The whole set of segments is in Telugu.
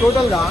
టోటల్ గా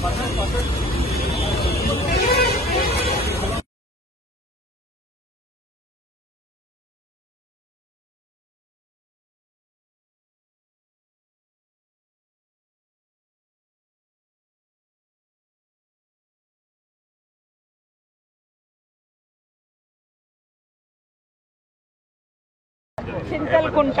చింతల్కుంట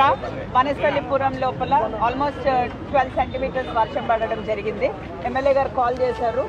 వనస్థలిపురం లోపల ఆల్మోస్ట్ uh, ట్వెల్వ్ సెంటీమీటర్స్ వర్షం పడడం జరిగింది. ఎమ్మెల్యే గారు కాల్ చేశారు.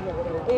ఈ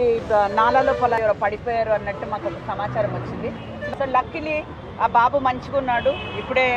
నాలా లోపల ఎవరో పడిపోయారు అన్నట్టు మాకు ఒక సమాచారం వచ్చింది. సో లక్కీలీ ఆ బాబు మంచిగున్నాడు. ఇప్పుడే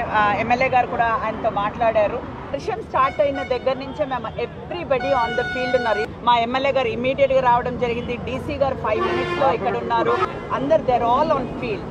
ఎమ్మెల్యే గారు కూడా ఆయనతో మాట్లాడారు. వర్షం స్టార్ట్ అయిన దగ్గర నుంచే మేము ఎవ్రీబడి ఆన్ ద ఫీల్డ్ ఉన్నారు. మా ఎమ్మెల్యే గారు ఇమీడియట్గా రావడం జరిగింది. డీసీ గారు ఫైవ్ మినిట్స్లో ఇక్కడ ఉన్నారు. అందరు they're all on field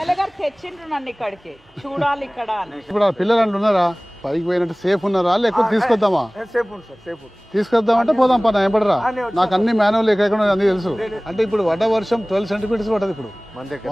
MLA గారు తెచ్చిండ్రు నన్ను ఇక్కడికి. చూడాలి ఇక్కడ అని. ఇప్పుడు ఆ పిల్లలు అంటూ ఉన్నారా పైకి పోయినట్టు సేఫ్ ఉన్నారా? లేకపోతే తీసుకొద్దామా? సేఫ్ ఉంది సార్ సేఫ్ తీసుకొద్దామంటే పోదాం పని ఎంపడరా నాకు అన్ని మాన్యువల్ ఎక్కడ అన్ని తెలుసు. అంటే ఇప్పుడు వడ్డ వర్షం ట్వెల్వ్ సెంటీమీటర్స్ పడ్డది ఇప్పుడు.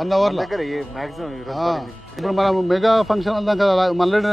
వన్ అవర్ ఇప్పుడు మనం మెగా ఫంక్షన్ హాల్ దాకా మల్లెడ్డి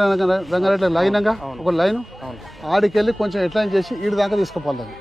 రంగారెడ్డి లైనాక ఒక లైన్. ఆడికి వెళ్ళి కొంచెం ఎట్లా చేసి ఈడి దాకా తీసుకుపోవాలి దాన్ని.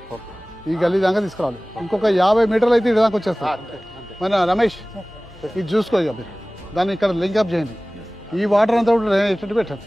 ఈ గల్లీ దాకా తీసుకురావాలి. ఇంకొక యాభై మీటర్లు అయితే ఈడి దాకా వచ్చేస్తాయి. మన రమేష్ ఇది చూసుకో ఇక మీరు. దాన్ని ఇక్కడ లింక్ అప్ చేయండి. ఈ వాటర్ అంతా కూడా ఎట్టు పెట్టండి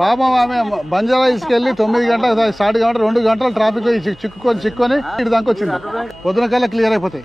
పాపం ఆమె బంజారా తీసుకెళ్ళి తొమ్మిది గంటల స్టార్ట్ కాబట్టి రెండు గంటలు ట్రాఫిక్ చిక్కుకొని చిక్కుకొని ఇటు దాకా వచ్చింది. పొద్దున కల్లా క్లియర్ అయిపోతాయి.